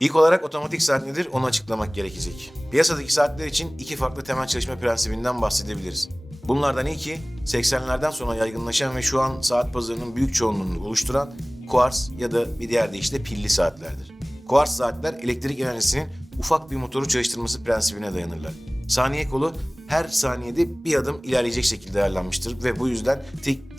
İlk olarak otomatik saat nedir onu açıklamak gerekecek. Piyasadaki saatler için iki farklı temel çalışma prensibinden bahsedebiliriz. Bunlardan ilki 80'lerden sonra yaygınlaşan ve şu an saat pazarının büyük çoğunluğunu oluşturan kuars ya da bir diğer deyişle pilli saatlerdir. Kuars saatler elektrik enerjisinin ufak bir motoru çalıştırması prensibine dayanırlar. Saniye kolu her saniyede bir adım ilerleyecek şekilde ayarlanmıştır ve bu yüzden tik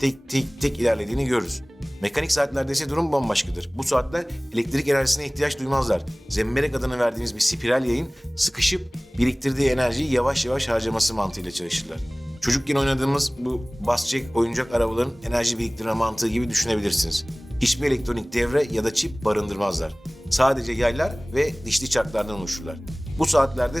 tik tik tik ilerlediğini görürüz. Mekanik saatlerde ise durum bambaşkadır. Bu saatler elektrik enerjisine ihtiyaç duymazlar. Zemberek adını verdiğimiz bir spiral yayın sıkışıp biriktirdiği enerjiyi yavaş yavaş harcaması mantığıyla çalışırlar. Çocukken oynadığımız bu basçek oyuncak arabaların enerji biriktirme mantığı gibi düşünebilirsiniz. Hiçbir elektronik devre ya da çip barındırmazlar. Sadece yaylar ve dişli çarklardan oluşurlar. Bu saatlerde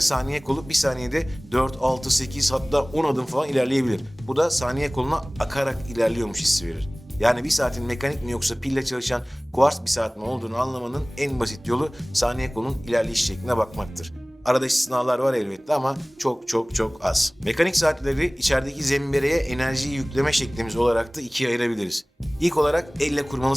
saniye kolu bir saniyede 4, 6, 8 hatta 10 adım falan ilerleyebilir. Bu da saniye koluna akarak ilerliyormuş hissi verir. Yani bir saatin mekanik mi yoksa pille çalışan kuars bir saat mi olduğunu anlamanın en basit yolu saniye kolunun ilerleyiş şekline bakmaktır. Arada istisnalar var elbette ama çok çok çok az. Mekanik saatleri içerideki zembereye enerjiyi yükleme şeklimiz olarak da ikiye ayırabiliriz. İlk olarak elle kurmalı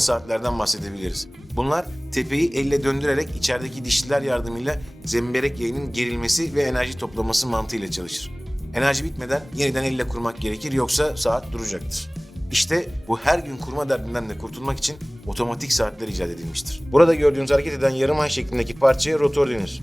saatlerden bahsedebiliriz. Bunlar tepeyi elle döndürerek içerideki dişliler yardımıyla zemberek yayının gerilmesi ve enerji toplaması mantığıyla çalışır. Enerji bitmeden yeniden elle kurmak gerekir yoksa saat duracaktır. İşte bu her gün kurma derdinden de kurtulmak için otomatik saatler icat edilmiştir. Burada gördüğünüz hareket eden yarım ay şeklindeki parçaya rotor denir.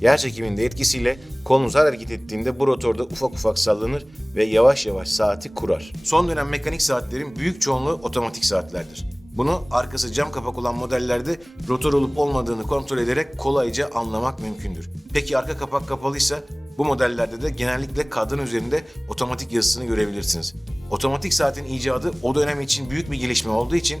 Yer çekiminde etkisiyle kolunuz hareket ettiğinde bu rotorda ufak ufak sallanır ve yavaş yavaş saati kurar. Son dönem mekanik saatlerin büyük çoğunluğu otomatik saatlerdir. Bunu arkası cam kapak olan modellerde rotor olup olmadığını kontrol ederek kolayca anlamak mümkündür. Peki arka kapak kapalıysa bu modellerde de genellikle kadran üzerinde otomatik yazısını görebilirsiniz. Otomatik saatin icadı o dönem için büyük bir gelişme olduğu için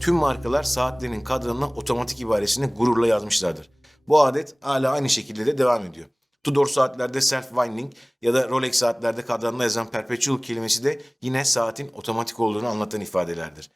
tüm markalar saatlerinin kadranına otomatik ibaresini gururla yazmışlardır. Bu adet hala aynı şekilde de devam ediyor. Tudor saatlerde self-winding ya da Rolex saatlerde kadranla yazan perpetual kelimesi de yine saatin otomatik olduğunu anlatan ifadelerdir.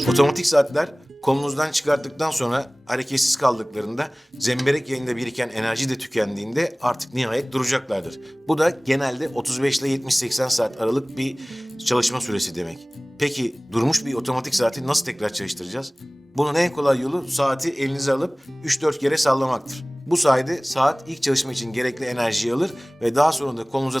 Otomatik saatler kolunuzdan çıkarttıktan sonra hareketsiz kaldıklarında zemberek yayında biriken enerji de tükendiğinde artık nihayet duracaklardır. Bu da genelde 35 ile 70-80 saat aralık bir çalışma süresi demek. Peki durmuş bir otomatik saati nasıl tekrar çalıştıracağız? Bunun en kolay yolu saati elinize alıp 3-4 kere sallamaktır. Bu sayede saat ilk çalışma için gerekli enerjiyi alır ve daha sonra da kolunuza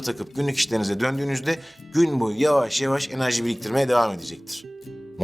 takıp günlük işlerinize döndüğünüzde gün boyu yavaş yavaş enerji biriktirmeye devam edecektir.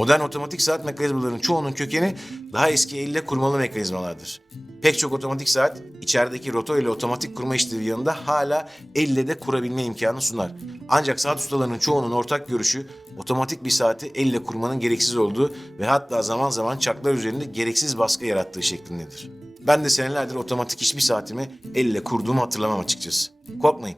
Modern otomatik saat mekanizmalarının çoğunun kökeni daha eski elle kurmalı mekanizmalardır. Pek çok otomatik saat içerideki rotor ile otomatik kurma işlevi yanında hala elle de kurabilme imkanı sunar. Ancak saat ustalarının çoğunun ortak görüşü otomatik bir saati elle kurmanın gereksiz olduğu ve hatta zaman zaman çaklar üzerinde gereksiz baskı yarattığı şeklindedir. Ben de senelerdir otomatik hiçbir saatimi elle kurduğumu hatırlamam açıkçası. Korkmayın,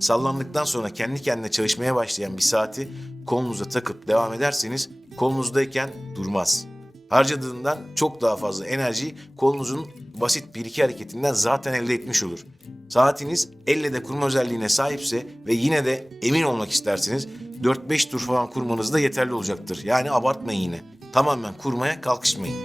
sallandıktan sonra kendi kendine çalışmaya başlayan bir saati kolunuza takıp devam ederseniz kolunuzdayken durmaz. Harcadığından çok daha fazla enerjiyi kolunuzun basit bir iki hareketinden zaten elde etmiş olur. Saatiniz elle de kurma özelliğine sahipse ve yine de emin olmak isterseniz 4-5 tur falan kurmanız da yeterli olacaktır. Yani abartmayın yine. Tamamen kurmaya kalkışmayın.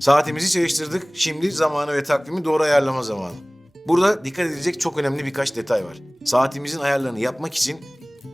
Saatimizi çalıştırdık. Şimdi zamanı ve takvimi doğru ayarlama zamanı. Burada dikkat edilecek çok önemli birkaç detay var. Saatimizin ayarlarını yapmak için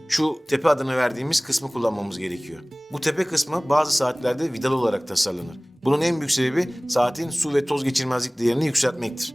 şu tepe adını verdiğimiz kısmı kullanmamız gerekiyor. Bu tepe kısmı bazı saatlerde vidalı olarak tasarlanır. Bunun en büyük sebebi saatin su ve toz geçirmezlik değerini yükseltmektir.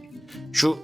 Şu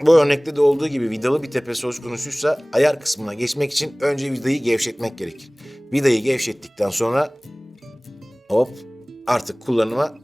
bu örnekte de olduğu gibi vidalı bir tepe söz konusuysa ayar kısmına geçmek için önce vidayı gevşetmek gerekir. Vidayı gevşettikten sonra hop artık kullanıma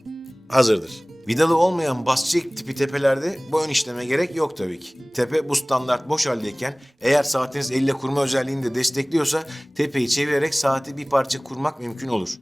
hazırdır. Vidalı olmayan basçek tipi tepelerde bu ön işleme gerek yok tabii ki. Tepe bu standart boş haldeyken eğer saatiniz elle kurma özelliğini de destekliyorsa tepeyi çevirerek saati bir parça kurmak mümkün olur.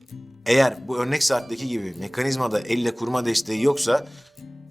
Eğer bu örnek saatteki gibi mekanizmada elle kurma desteği yoksa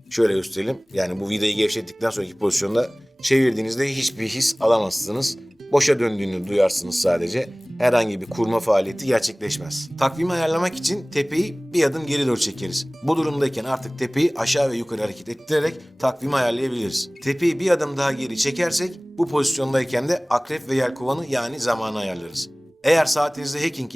şöyle gösterelim. Yani bu vidayı gevşettikten sonraki pozisyonda çevirdiğinizde hiçbir his alamazsınız. Boşa döndüğünü duyarsınız sadece. Herhangi bir kurma faaliyeti gerçekleşmez. Takvimi ayarlamak için tepeyi bir adım geri doğru çekeriz. Bu durumdayken artık tepeyi aşağı ve yukarı hareket ettirerek takvimi ayarlayabiliriz. Tepeyi bir adım daha geri çekersek bu pozisyondayken de akrep ve yelkovanı yani zamanı ayarlarız. Eğer saatinizde hacking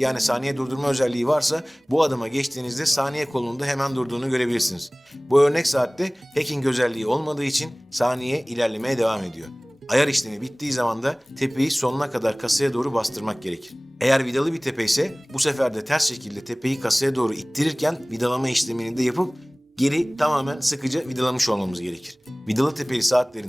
yani saniye durdurma özelliği varsa bu adıma geçtiğinizde saniye kolunda hemen durduğunu görebilirsiniz. Bu örnek saatte hacking özelliği olmadığı için saniye ilerlemeye devam ediyor. Ayar işlemi bittiği zaman da tepeyi sonuna kadar kasaya doğru bastırmak gerekir. Eğer vidalı bir tepe ise bu sefer de ters şekilde tepeyi kasaya doğru ittirirken vidalama işlemini de yapıp geri tamamen sıkıca vidalamış olmamız gerekir. Vidalı tepeli saatlerin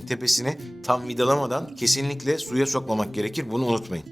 tepesini tam vidalamadan kesinlikle suya sokmamak gerekir. Bunu unutmayın.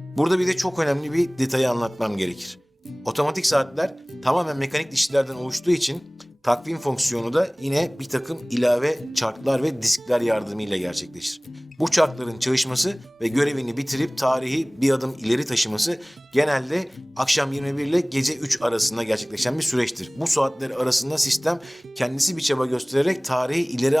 Burada bir de çok önemli bir detayı anlatmam gerekir. Otomatik saatler tamamen mekanik dişlilerden oluştuğu için takvim fonksiyonu da yine bir takım ilave çarklar ve diskler yardımıyla gerçekleşir. Bu çarkların çalışması ve görevini bitirip tarihi bir adım ileri taşıması genelde akşam 21 ile gece 3 arasında gerçekleşen bir süreçtir. Bu saatler arasında sistem kendisi bir çaba göstererek tarihi ileri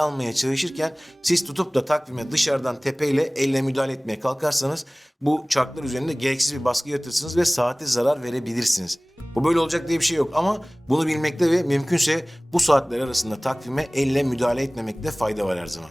almaya çalışırken siz tutup da takvime dışarıdan tepeyle elle müdahale etmeye kalkarsanız bu çarklar üzerinde gereksiz bir baskı yaratırsınız ve saate zarar verebilirsiniz. Bu böyle olacak diye bir şey yok ama bunu bilmekte ve mümkünse bu saatler arasında takvime elle müdahale etmemekte fayda var her zaman.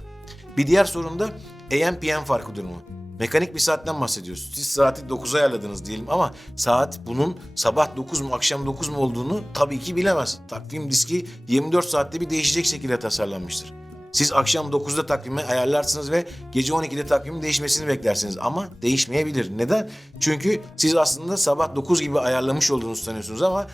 Bir diğer sorun da AM-PM farkı durumu. Mekanik bir saatten bahsediyoruz. Siz saati 9'a ayarladınız diyelim ama saat bunun sabah 9 mu akşam 9 mu olduğunu tabii ki bilemez. Takvim diski 24 saatte bir değişecek şekilde tasarlanmıştır. Siz akşam 9'da takvimi ayarlarsınız ve gece 12'de takvimin değişmesini beklersiniz ama değişmeyebilir. Neden? Çünkü siz aslında sabah 9 gibi ayarlamış olduğunuzu sanıyorsunuz ama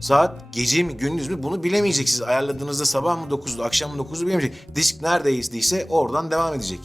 saat gece mi gündüz mü bunu bilemeyeceksiniz. Ayarladığınızda sabah mı 9'da akşam mı 9'da bilemeyecek. Disk neredeyizdiyse oradan devam edecek.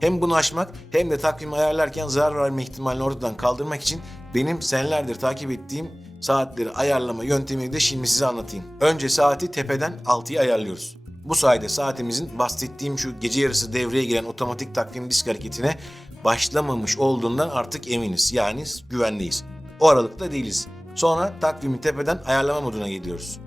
Hem bunu aşmak hem de takvimi ayarlarken zarar verme ihtimalini ortadan kaldırmak için benim senelerdir takip ettiğim saatleri ayarlama yöntemini de şimdi size anlatayım. Önce saati tepeden 6'ya ayarlıyoruz. Bu sayede saatimizin bahsettiğim şu gece yarısı devreye giren otomatik takvim disk hareketine başlamamış olduğundan artık eminiz. Yani güvendeyiz. O aralıkta değiliz. Sonra takvimi tepeden ayarlama moduna gidiyoruz.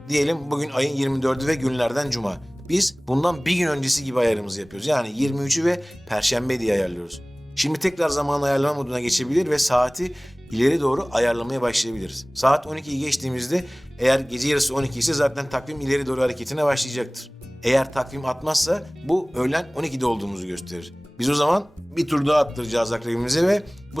Diyelim bugün ayın 24'ü ve günlerden cuma. Biz bundan bir gün öncesi gibi ayarımızı yapıyoruz. Yani 23'ü ve perşembe diye ayarlıyoruz. Şimdi tekrar zaman ayarlama moduna geçebilir ve saati ileri doğru ayarlamaya başlayabiliriz. Saat 12'yi geçtiğimizde eğer gece yarısı 12 ise zaten takvim ileri doğru hareketine başlayacaktır. Eğer takvim atmazsa bu öğlen 12'de olduğumuzu gösterir. Biz o zaman bir tur daha attıracağız akrebimize ve bu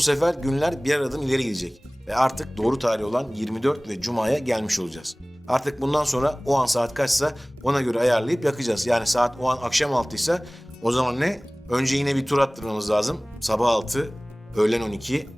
sefer günler birer adım ileri gidecek. Ve artık doğru tarih olan 24 ve Cuma'ya gelmiş olacağız. Artık bundan sonra o an saat kaçsa ona göre ayarlayıp yakacağız. Yani saat o an akşam 6 ise o zaman ne? Önce yine bir tur attırmamız lazım. Sabah 6, öğlen 12,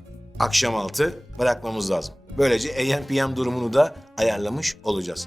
akşam 6 bırakmamız lazım. Böylece AM PM durumunu da ayarlamış olacağız.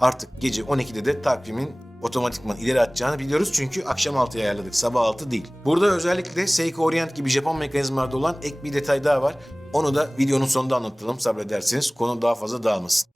Artık gece 12'de de takvimin otomatikman ileri atacağını biliyoruz çünkü akşam 6'ya ayarladık sabah 6 değil. Burada özellikle Seiko Orient gibi Japon mekanizmalarda olan ek bir detay daha var. Onu da videonun sonunda anlatalım sabrederseniz konu daha fazla dağılmasın.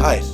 Hayır.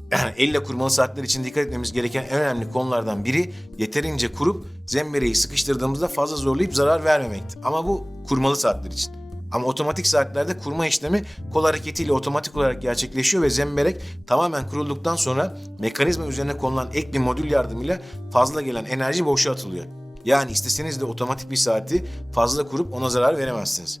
Yani elle kurmalı saatler için dikkat etmemiz gereken en önemli konulardan biri yeterince kurup zembereği sıkıştırdığımızda fazla zorlayıp zarar vermemekti. Ama bu kurmalı saatler için. Ama otomatik saatlerde kurma işlemi kol hareketiyle otomatik olarak gerçekleşiyor ve zemberek tamamen kurulduktan sonra mekanizma üzerine konulan ek bir modül yardımıyla fazla gelen enerji boşa atılıyor. Yani isteseniz de otomatik bir saati fazla kurup ona zarar veremezsiniz.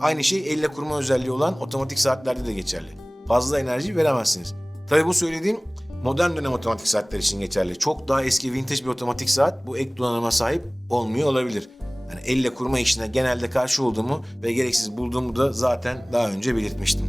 Aynı şey elle kurma özelliği olan otomatik saatlerde de geçerli. Fazla enerji veremezsiniz. Tabii bu söylediğim modern dönem otomatik saatler için geçerli. Çok daha eski vintage bir otomatik saat bu ek donanıma sahip olmuyor olabilir. Yani elle kurma işine genelde karşı olduğumu ve gereksiz bulduğumu da zaten daha önce belirtmiştim.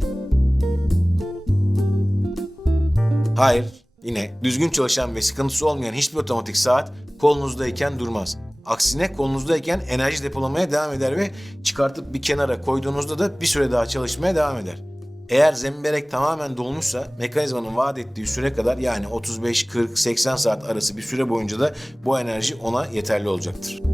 Hayır, yine düzgün çalışan ve sıkıntısı olmayan hiçbir otomatik saat kolunuzdayken durmaz. Aksine kolunuzdayken enerji depolamaya devam eder ve çıkartıp bir kenara koyduğunuzda da bir süre daha çalışmaya devam eder. Eğer zemberek tamamen dolmuşsa mekanizmanın vaat ettiği süre kadar yani 35, 40, 80 saat arası bir süre boyunca da bu enerji ona yeterli olacaktır.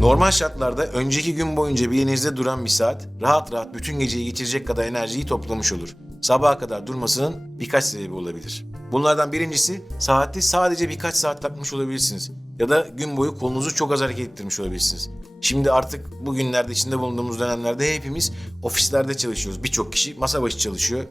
Normal şartlarda önceki gün boyunca bilinizde duran bir saat rahat rahat bütün geceyi geçirecek kadar enerjiyi toplamış olur. Sabaha kadar durmasının birkaç sebebi olabilir. Bunlardan birincisi saati sadece birkaç saat takmış olabilirsiniz. Ya da gün boyu kolunuzu çok az hareket ettirmiş olabilirsiniz. Şimdi artık bugünlerde içinde bulunduğumuz dönemlerde hepimiz ofislerde çalışıyoruz. Birçok kişi masa başı çalışıyor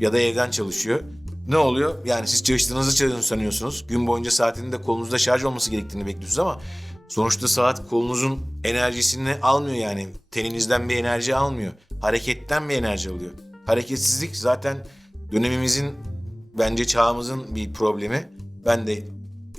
ya da evden çalışıyor. Ne oluyor? Yani siz çalıştığınızı çalıştığınızı sanıyorsunuz. Gün boyunca saatinin de kolunuzda şarj olması gerektiğini bekliyorsunuz ama sonuçta saat kolunuzun enerjisini almıyor yani. Teninizden bir enerji almıyor. Hareketten bir enerji alıyor. Hareketsizlik zaten dönemimizin bence çağımızın bir problemi. Ben de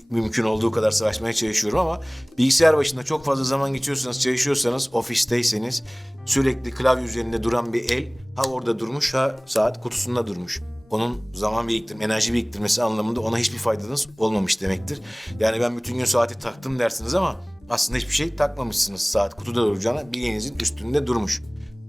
mümkün olduğu kadar savaşmaya çalışıyorum ama bilgisayar başında çok fazla zaman geçiyorsanız, çalışıyorsanız, ofisteyseniz sürekli klavye üzerinde duran bir el ha orada durmuş ha saat kutusunda durmuş. Onun zaman biriktirme, enerji biriktirmesi anlamında ona hiçbir faydanız olmamış demektir. Yani ben bütün gün saati taktım dersiniz ama aslında hiçbir şey takmamışsınız. Saat kutuda duracağına bileğinizin üstünde durmuş.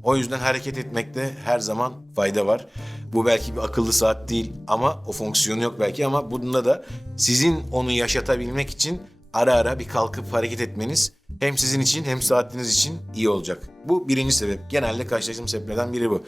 O yüzden hareket etmekte her zaman fayda var. Bu belki bir akıllı saat değil ama o fonksiyonu yok belki ama bunda da sizin onu yaşatabilmek için ara ara bir kalkıp hareket etmeniz hem sizin için hem saatiniz için iyi olacak. Bu birinci sebep. Genelde karşılaştığım sebeplerden biri bu.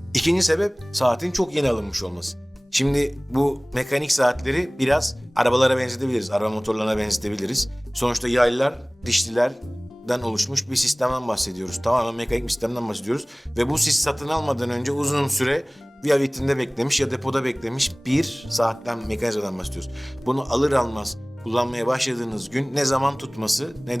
İkinci sebep saatin çok yeni alınmış olması. Şimdi bu mekanik saatleri biraz arabalara benzetebiliriz, araba motorlarına benzetebiliriz. Sonuçta yaylılar, dişlilerden oluşmuş bir sistemden bahsediyoruz. Tamamen mekanik bir sistemden bahsediyoruz. Ve bu siz satın almadan önce uzun süre ya vitrinde beklemiş ya depoda beklemiş bir saatten, mekanizmadan bahsediyoruz. Bunu alır almaz kullanmaya başladığınız gün ne zaman tutması ne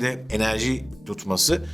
de enerji tutması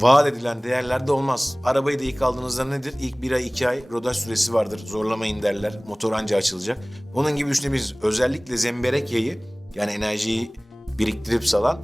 vaat edilen değerlerde olmaz. Arabayı da ilk aldığınızda nedir? İlk bir ay, iki ay rodaj süresi vardır. Zorlamayın derler. Motor anca açılacak. Onun gibi düşünebiliriz. Özellikle zemberek yayı yani enerjiyi biriktirip salan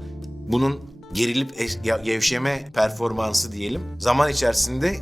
bunun gerilip gevşeme performansı diyelim zaman içerisinde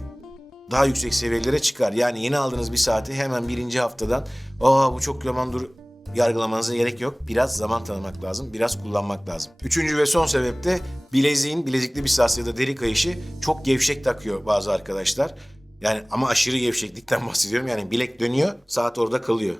daha yüksek seviyelere çıkar. Yani yeni aldığınız bir saati hemen birinci haftadan aa bu çok yaman dur yargılamanıza gerek yok. Biraz zaman tanımak lazım, biraz kullanmak lazım. Üçüncü ve son sebep de bileziğin, bilezikli bir saat ya da deri kayışı çok gevşek takıyor bazı arkadaşlar. Yani ama aşırı gevşeklikten bahsediyorum. Yani bilek dönüyor, saat orada kalıyor.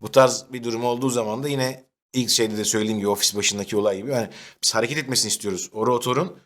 Bu tarz bir durum olduğu zaman da yine ilk şeyde de söylediğim gibi ofis başındaki olay gibi yani biz hareket etmesini istiyoruz. O rotorun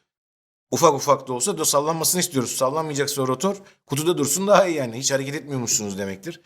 ufak ufak da olsa da sallanmasını istiyoruz. Sallanmayacaksa rotor kutuda dursun daha iyi yani. Hiç hareket etmiyormuşsunuz demektir.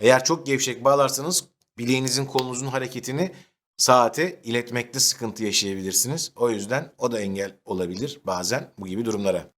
Eğer çok gevşek bağlarsanız bileğinizin kolunuzun hareketini saate iletmekte sıkıntı yaşayabilirsiniz. O yüzden o da engel olabilir bazen bu gibi durumlara.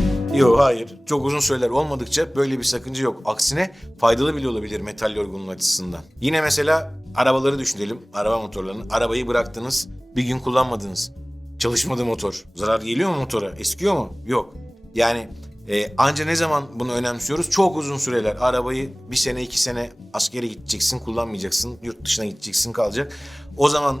Yok hayır. Çok uzun süreler olmadıkça böyle bir sakınca yok. Aksine faydalı bile olabilir metal yorgunluğu açısından. Yine mesela arabaları düşünelim. Araba motorlarını. Arabayı bıraktınız. Bir gün kullanmadınız. Çalışmadı motor. Zarar geliyor mu motora? Eskiyor mu? Yok. Yani e, anca ne zaman bunu önemsiyoruz? Çok uzun süreler. Arabayı bir sene iki sene askere gideceksin kullanmayacaksın. Yurt dışına gideceksin kalacak. O zaman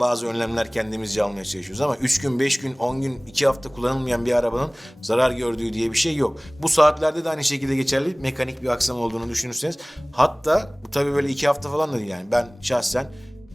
bazı önlemler kendimizce almaya çalışıyoruz ama 3 gün, 5 gün, 10 gün, 2 hafta kullanılmayan bir arabanın zarar gördüğü diye bir şey yok. Bu saatlerde de aynı şekilde geçerli. Mekanik bir aksam olduğunu düşünürseniz. Hatta tabii böyle 2 hafta falan da değil yani. Ben şahsen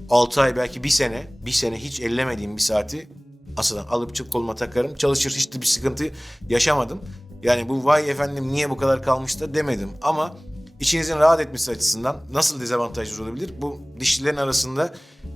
6 ay belki bir sene, bir sene hiç ellemediğim bir saati asadan alıp koluma takarım. Çalışır hiç de bir sıkıntı yaşamadım. Yani bu vay efendim niye bu kadar kalmış da demedim. Ama içinizin rahat etmesi açısından nasıl dezavantajlar olabilir? Bu dişlilerin arasında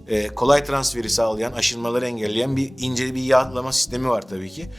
e, kolay transferi sağlayan, aşınmaları engelleyen bir ince bir yağlama sistemi var tabii ki.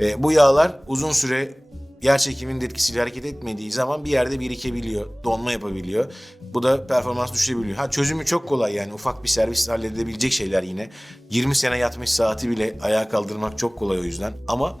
E, bu yağlar uzun süre yer çekiminin etkisiyle hareket etmediği zaman bir yerde birikebiliyor, donma yapabiliyor. Bu da performans düşürebiliyor. Ha çözümü çok kolay yani ufak bir servis halledebilecek şeyler yine. 20 sene yatmış saati bile ayağa kaldırmak çok kolay o yüzden. Ama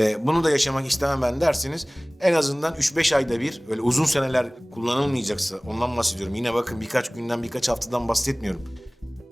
e, bunu da yaşamak istemem ben derseniz en azından 3-5 ayda bir öyle uzun seneler kullanılmayacaksa ondan bahsediyorum. Yine bakın birkaç günden birkaç haftadan bahsetmiyorum.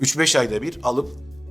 3-5 ayda bir alıp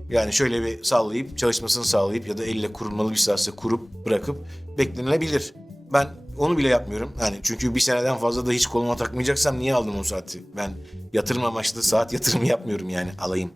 yani şöyle bir sallayıp çalışmasını sağlayıp ya da elle kurulmalı bir saatse kurup bırakıp beklenilebilir. Ben onu bile yapmıyorum. Yani çünkü bir seneden fazla da hiç koluma takmayacaksam niye aldım o saati? Ben yatırım amaçlı saat yatırımı yapmıyorum yani alayım.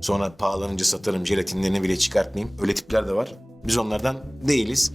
Sonra pahalanınca satarım jelatinlerini bile çıkartmayayım. Öyle tipler de var. Biz onlardan değiliz.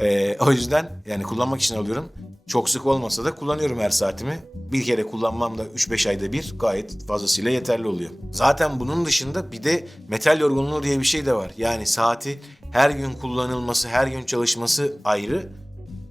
Ee, o yüzden yani kullanmak için alıyorum. Çok sık olmasa da kullanıyorum her saatimi. Bir kere kullanmam da 3-5 ayda bir gayet fazlasıyla yeterli oluyor. Zaten bunun dışında bir de metal yorgunluğu diye bir şey de var. Yani saati her gün kullanılması, her gün çalışması ayrı.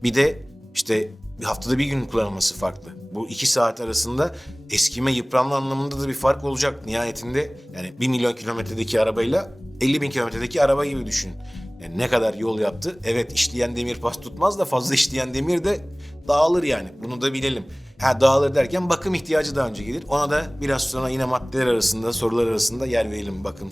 Bir de işte bir haftada bir gün kullanılması farklı. Bu iki saat arasında eskime, yıpranma anlamında da bir fark olacak. Nihayetinde yani 1 milyon kilometredeki arabayla 50 bin kilometredeki araba gibi düşünün. Yani ne kadar yol yaptı? Evet işleyen demir pas tutmaz da fazla işleyen demir de dağılır yani. Bunu da bilelim. Ha dağılır derken bakım ihtiyacı daha önce gelir. Ona da biraz sonra yine maddeler arasında, sorular arasında yer verelim. Bakım,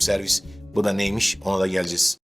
servis bu da neymiş ona da geleceğiz.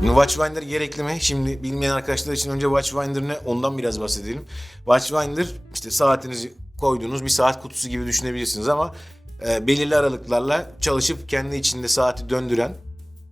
Şimdi Watchfinder gerekli mi? Şimdi bilmeyen arkadaşlar için önce Watchfinder ne? Ondan biraz bahsedelim. Watchfinder işte saatinizi koyduğunuz bir saat kutusu gibi düşünebilirsiniz ama e, belirli aralıklarla çalışıp kendi içinde saati döndüren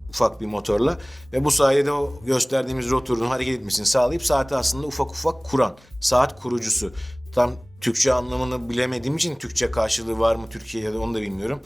ufak bir motorla ve bu sayede o gösterdiğimiz rotorun hareket etmesini sağlayıp saati aslında ufak ufak kuran saat kurucusu. Tam Türkçe anlamını bilemediğim için Türkçe karşılığı var mı Türkiye'de onu da bilmiyorum.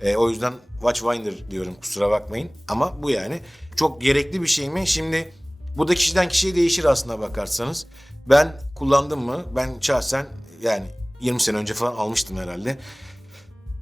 E, o yüzden Watchfinder diyorum kusura bakmayın. Ama bu yani çok gerekli bir şey mi? Şimdi Bu da kişiden kişiye değişir aslına bakarsanız. Ben kullandım mı? Ben şahsen yani 20 sene önce falan almıştım herhalde.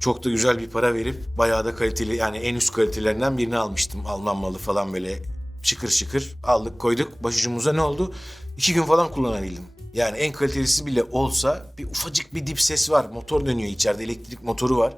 Çok da güzel bir para verip bayağı da kaliteli yani en üst kalitelerinden birini almıştım. Alman malı falan böyle şıkır şıkır aldık koyduk. Başucumuza ne oldu? İki gün falan kullanabildim. Yani en kalitelisi bile olsa bir ufacık bir dip ses var. Motor dönüyor içeride elektrik motoru var.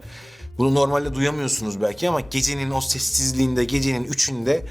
Bunu normalde duyamıyorsunuz belki ama gecenin o sessizliğinde gecenin üçünde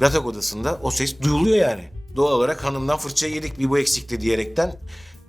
yatak odasında o ses duyuluyor yani. Doğal olarak hanımdan fırça yedik bir bu eksikti diyerekten.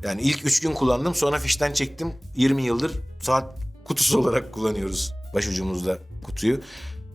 Yani ilk üç gün kullandım sonra fişten çektim. 20 yıldır saat kutusu olarak kullanıyoruz başucumuzda kutuyu.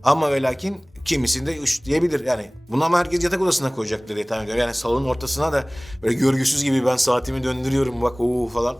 Ama ve lakin kimisinde üç diyebilir. Yani bunu ama herkes yatak odasına koyacaktır diye tahmin ediyorum. Yani salonun ortasına da böyle görgüsüz gibi ben saatimi döndürüyorum bak ooo falan.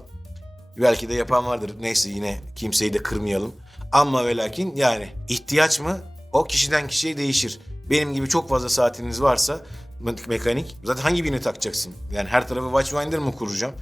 Belki de yapan vardır. Neyse yine kimseyi de kırmayalım. Ama ve lakin yani ihtiyaç mı? O kişiden kişiye değişir. Benim gibi çok fazla saatiniz varsa me- mekanik zaten hangi birini takacaksın? Yani her tarafı Watchfinder mı kuracağım?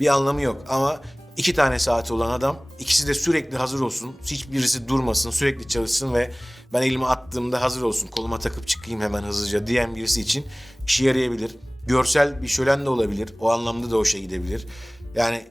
Bir anlamı yok ama iki tane saati olan adam ikisi de sürekli hazır olsun. Hiçbirisi durmasın, sürekli çalışsın ve ben elimi attığımda hazır olsun. Koluma takıp çıkayım hemen hızlıca diyen birisi için işe yarayabilir. Görsel bir şölen de olabilir. O anlamda da hoşa gidebilir. Yani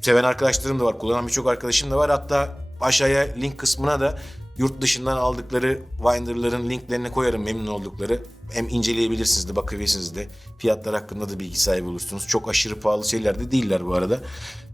seven arkadaşlarım da var. Kullanan birçok arkadaşım da var. Hatta aşağıya link kısmına da yurt dışından aldıkları Winder'ların linklerini koyarım memnun oldukları. Hem inceleyebilirsiniz de bakabilirsiniz de. Fiyatlar hakkında da bilgi sahibi olursunuz. Çok aşırı pahalı şeyler de değiller bu arada.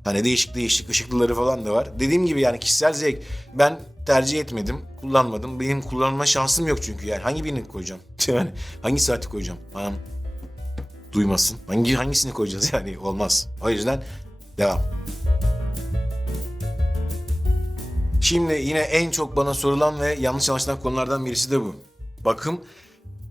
Hani değişik değişik ışıklıları falan da var. Dediğim gibi yani kişisel zevk. Ben tercih etmedim, kullanmadım. Benim kullanma şansım yok çünkü yani. Hangi birini koyacağım? Yani hangi saati koyacağım? Anam duymasın. Hangi hangisini koyacağız yani? Olmaz. O yüzden devam. Şimdi yine en çok bana sorulan ve yanlış anlaşılan konulardan birisi de bu. Bakım.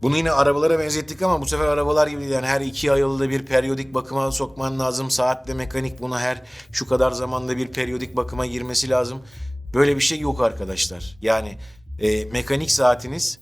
Bunu yine arabalara benzettik ama bu sefer arabalar gibi değil. yani her iki ay yılda bir periyodik bakıma sokman lazım. Saatle mekanik buna her şu kadar zamanda bir periyodik bakıma girmesi lazım. Böyle bir şey yok arkadaşlar. Yani e, mekanik saatiniz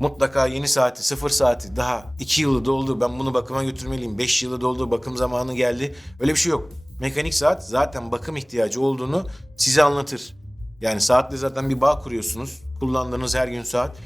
mutlaka yeni saati, sıfır saati daha iki yılı doldu ben bunu bakıma götürmeliyim. Beş yılı doldu bakım zamanı geldi. Öyle bir şey yok. Mekanik saat zaten bakım ihtiyacı olduğunu size anlatır. Yani saatle zaten bir bağ kuruyorsunuz. Kullandığınız her gün saat.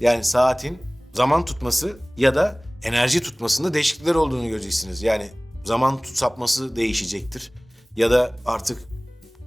Yani saatin zaman tutması ya da enerji tutmasında değişiklikler olduğunu göreceksiniz. Yani zaman sapması değişecektir. Ya da artık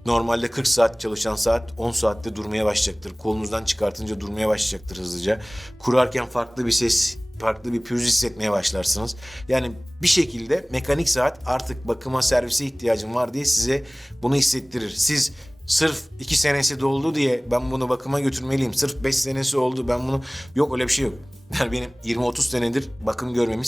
normalde 40 saat çalışan saat 10 saatte durmaya başlayacaktır. Kolunuzdan çıkartınca durmaya başlayacaktır hızlıca. Kurarken farklı bir ses, farklı bir pürüz hissetmeye başlarsınız. Yani bir şekilde mekanik saat artık bakıma servise ihtiyacım var diye size bunu hissettirir. Siz sırf 2 senesi doldu diye ben bunu bakıma götürmeliyim. Sırf 5 senesi oldu ben bunu... Yok öyle bir şey yok. Yani benim 20-30 senedir bakım görmemiş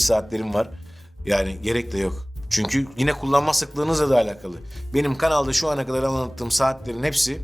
saatlerim var. Yani gerek de yok. Çünkü yine kullanma sıklığınızla da alakalı. Benim kanalda şu ana kadar anlattığım saatlerin hepsi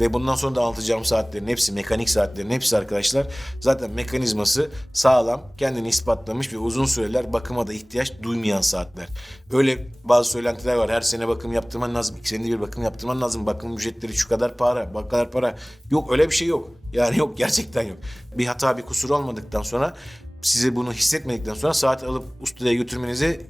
ve bundan sonra da anlatacağım saatlerin hepsi, mekanik saatlerin hepsi arkadaşlar zaten mekanizması sağlam, kendini ispatlamış ve uzun süreler bakıma da ihtiyaç duymayan saatler. Öyle bazı söylentiler var. Her sene bakım yaptırman lazım, iki senede bir bakım yaptırman lazım. Bakım ücretleri şu kadar para, bu kadar para. Yok öyle bir şey yok. Yani yok gerçekten yok. Bir hata, bir kusur olmadıktan sonra size bunu hissetmedikten sonra saati alıp ustaya götürmenize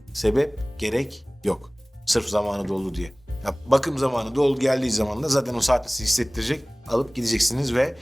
sebep gerek yok. Sırf zamanı doldu diye. Ya bakım zamanı doldu geldiği zaman da zaten o saat sizi hissettirecek. Alıp gideceksiniz ve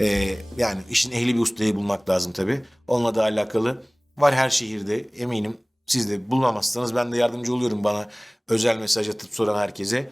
e, yani işin ehli bir ustayı bulmak lazım tabii. Onunla da alakalı var her şehirde eminim. Siz de bulamazsanız ben de yardımcı oluyorum bana özel mesaj atıp soran herkese.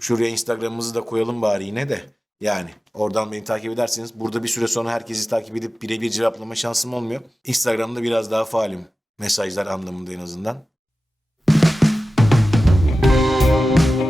Şuraya Instagram'ımızı da koyalım bari yine de. Yani oradan beni takip ederseniz burada bir süre sonra herkesi takip edip birebir cevaplama şansım olmuyor. Instagram'da biraz daha faalim. Mesajlar anlamında en azından.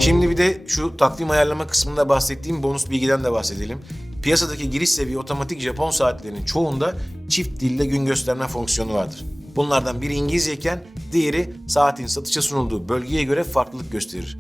Şimdi bir de şu takvim ayarlama kısmında bahsettiğim bonus bilgiden de bahsedelim. Piyasadaki giriş seviye otomatik Japon saatlerinin çoğunda çift dilde gün gösterme fonksiyonu vardır. Bunlardan biri İngilizceyken diğeri saatin satışa sunulduğu bölgeye göre farklılık gösterir.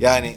Yani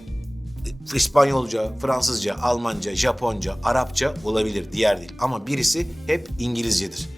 İspanyolca, Fransızca, Almanca, Japonca, Arapça olabilir diğer dil. Ama birisi hep İngilizcedir.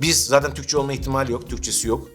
Biz zaten Türkçe olma ihtimali yok, Türkçesi yok.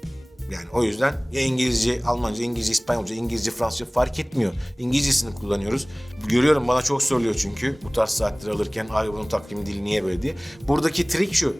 Yani o yüzden ya İngilizce, Almanca, İngilizce, İspanyolca, İngilizce, Fransızca fark etmiyor. İngilizcesini kullanıyoruz. Görüyorum bana çok soruluyor çünkü bu tarz saatleri alırken abi bunun takvim dili niye böyle diye. Buradaki trik şu.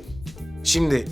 Şimdi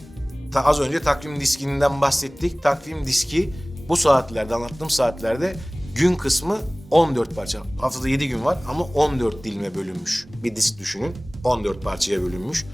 ta az önce takvim diskinden bahsettik. Takvim diski bu saatlerde anlattığım saatlerde gün kısmı 14 parça. Haftada 7 gün var ama 14 dilime bölünmüş. Bir disk düşünün. 14 parçaya bölünmüş.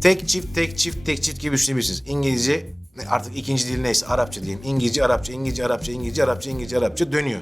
Tek çift, tek çift, tek çift gibi düşünebilirsiniz. İngilizce artık ikinci dil neyse Arapça diyeyim. İngilizce, Arapça, İngilizce, Arapça, İngilizce, Arapça, İngilizce, Arapça dönüyor.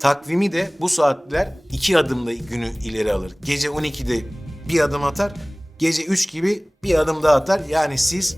Takvimi de bu saatler iki adımda günü ileri alır. Gece 12'de bir adım atar, gece 3 gibi bir adım daha atar. Yani siz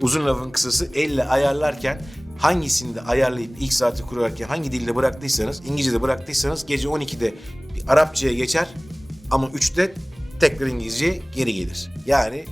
uzun lafın kısası elle ayarlarken hangisini de ayarlayıp ilk saati kurarken hangi dilde bıraktıysanız, İngilizce'de bıraktıysanız gece 12'de bir Arapçaya geçer ama 3'te tekrar İngilizceye geri gelir. Yani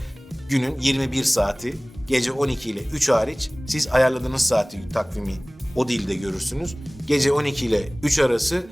günün 21 saati gece 12 ile 3 hariç siz ayarladığınız saati takvimi o dilde görürsünüz. Gece 12 ile 3 arası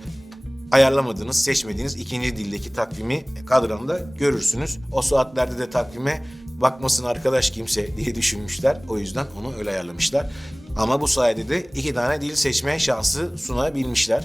ayarlamadığınız, seçmediğiniz ikinci dildeki takvimi kadranda görürsünüz. O saatlerde de takvime bakmasın arkadaş kimse diye düşünmüşler. O yüzden onu öyle ayarlamışlar. Ama bu sayede de iki tane dil seçme şansı sunabilmişler.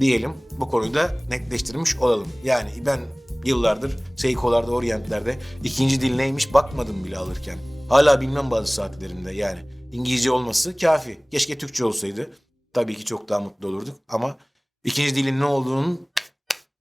Diyelim bu konuyu da netleştirmiş olalım. Yani ben yıllardır Seiko'larda, Orient'lerde ikinci dil neymiş bakmadım bile alırken. Hala bilmem bazı saatlerimde yani. İngilizce olması kafi. Keşke Türkçe olsaydı. Tabii ki çok daha mutlu olurduk ama ikinci dilin ne olduğunun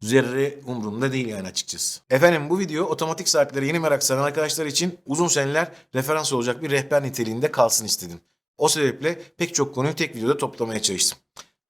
zerre umurumda değil yani açıkçası. Efendim bu video otomatik saatlere yeni merak saran arkadaşlar için uzun seneler referans olacak bir rehber niteliğinde kalsın istedim. O sebeple pek çok konuyu tek videoda toplamaya çalıştım.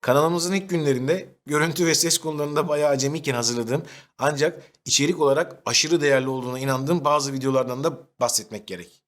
Kanalımızın ilk günlerinde görüntü ve ses konularında bayağı acemiyken hazırladığım ancak içerik olarak aşırı değerli olduğuna inandığım bazı videolardan da bahsetmek gerek.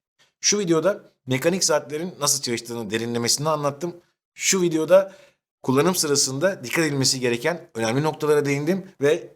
Şu videoda mekanik saatlerin nasıl çalıştığını derinlemesine anlattım. Şu videoda kullanım sırasında dikkat edilmesi gereken önemli noktalara değindim ve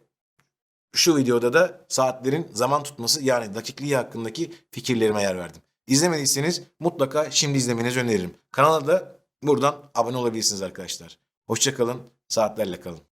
şu videoda da saatlerin zaman tutması yani dakikliği hakkındaki fikirlerime yer verdim. İzlemediyseniz mutlaka şimdi izlemenizi öneririm. Kanala da buradan abone olabilirsiniz arkadaşlar. Hoşçakalın, saatlerle kalın.